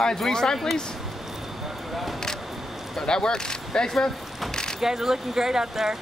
Hines, will you sign, please? That works. Thanks, man. You guys are looking great out there.